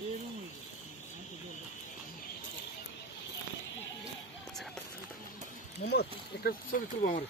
ver onde? Mamãe, é que eu soube tudo agora.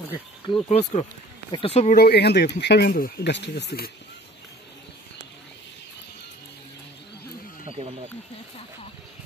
Ok, close, close. É que eu soube o que eu vou fazer. Eu vou fazer isso aqui. Ok, vamos lá. Ok, vamos lá.